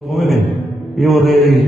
Come me, io vorrei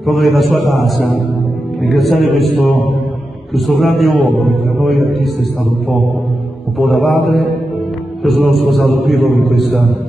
proprio nella sua casa ringraziare questo, questo grande uomo che per noi artisti è stato un po', un po' da padre. Io sono sposato qui proprio in questa,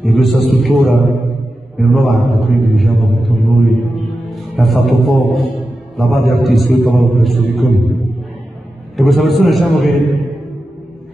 in questa struttura nel 90, quindi diciamo che con lui ha fatto un po' la parte artistica, io l'ho perso piccolino. E questa persona diciamo che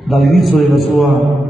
dall'inizio della sua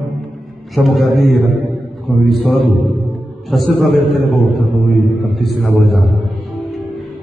diciamo, carriera come ristoratore ci ha sempre aperto le porte a noi artisti napoletani.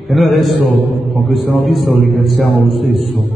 E noi adesso con questa notizia lo ringraziamo lo stesso,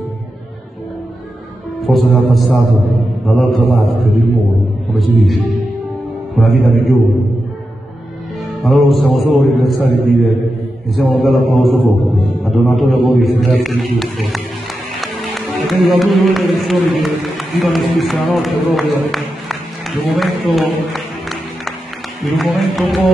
forse dal passato dall'altra parte del muro, come si dice, una vita migliore. Ma noi possiamo solo ringraziare e dire insieme a un bel applauso forte a Don Antonio Borisi, grazie di tutto. E credo a tutte quelle persone che vivono spesso la notte proprio in un momento in un momento un po'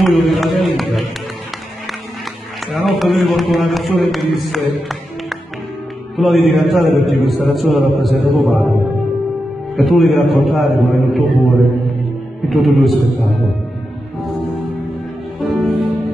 buio della mia vita. E la notte lui portò una canzone che mi disse tu la devi cantare perché questa canzone rappresenta tuo padre e tu devi raccontare come nel tuo cuore in tutti i tuoi spettacoli.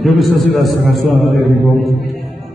Io questa sera questa canzone la dedico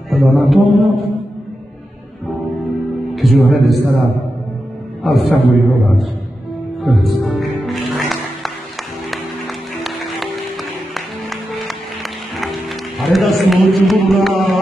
a Don Antonio che sicuramente starà al fianco di tuo padre. Grazie. Arada soçular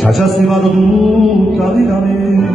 Chacha se va tutta vita mia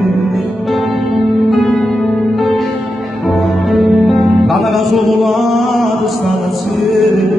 La casa volata sta assieme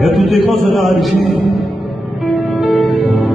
E tutte cose da vicino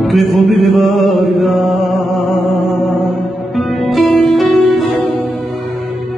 Che fondi di verità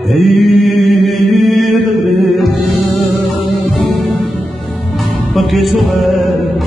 E io perché chovere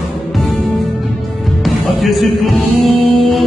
Perché se tu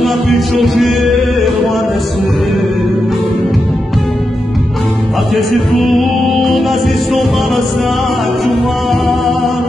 non più quando sei Perché se tu non si sto passaggio ma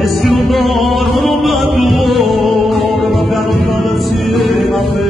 E se non dormo non vado ma piano piano insieme a me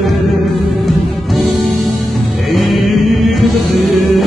E io te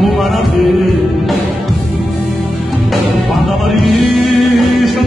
umana te quando amarisce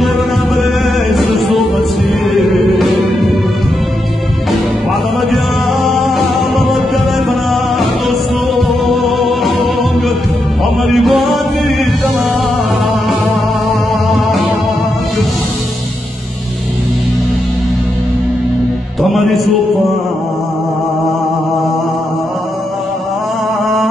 torna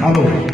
あの、